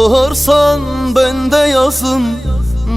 Baharsan ben de yazın.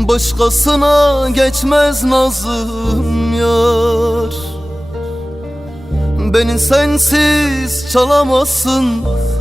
Başkasına geçmez nazım yar. Beni sensiz çalamazsın.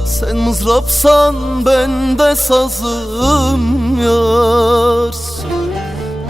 Sen mızrapsan ben de sazım yar.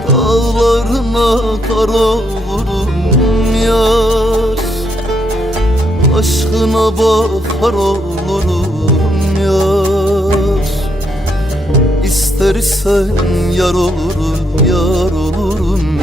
Dağlarına kar olurum yar. Aşkına bakar olurum yar İstersen yar olurum yar olurum.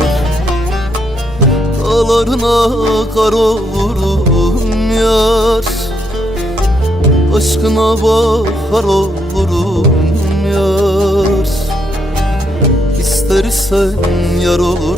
Dağlarına kar olurum yar. Aşkına bakar olurum yar. İstersen yar olurum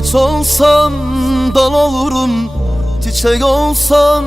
Ağaç olsam dal olurum Çiçek olsam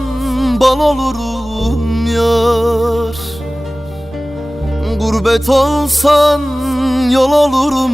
bal olurum yar. Gurbet olsan yol olurum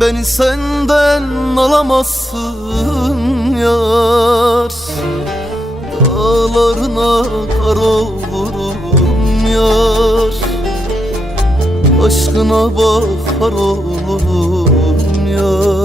Beni senden alamazsın yar. Dağlarına kar olurum yar Aşkına bakar olurum yar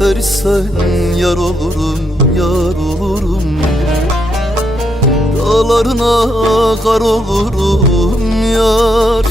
İstersen yar olurum yar olurum. Dağlarına kar olurum yar.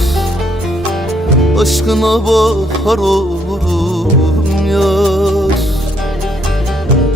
Aşkına bakar olurum yar.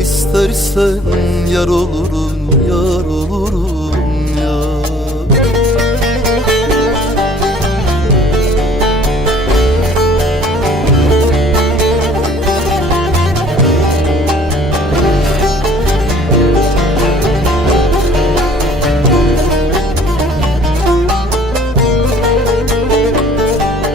İstersen yar olurum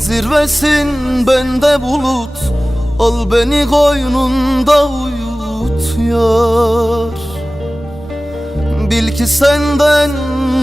Zirvesin bende bulut. Al beni koynunda uyut yar. Bil ki senden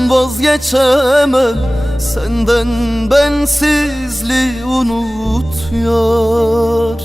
vazgeçemem Senden bensizliği unut yar.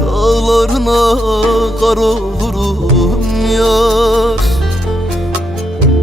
Dağlarına kar olurum yar.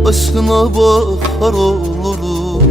Aşkına bakar olurum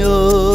yar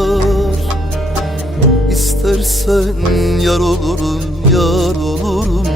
İstersen yar olurum yar olurum.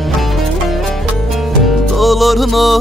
Dağlarına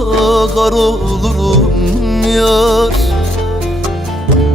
kar olurum yar.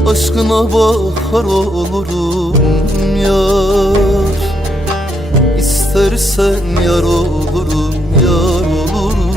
Aşkına bakar olurum yar. İstersen yar olurum yar olurum.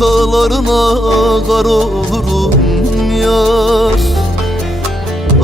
Dağlarına kar olurum yar.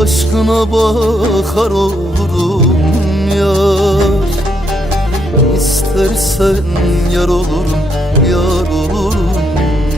Aşkına bakar olurum Gidersen yar olurum, yar olurum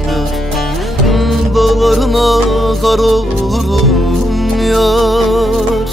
yar Dağlarına kar olurum yar.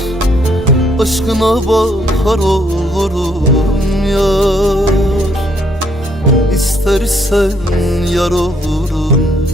Aşkına bahar olurum yar. İstersen yar olurum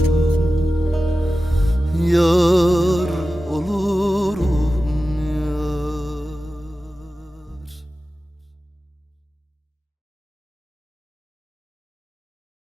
yar.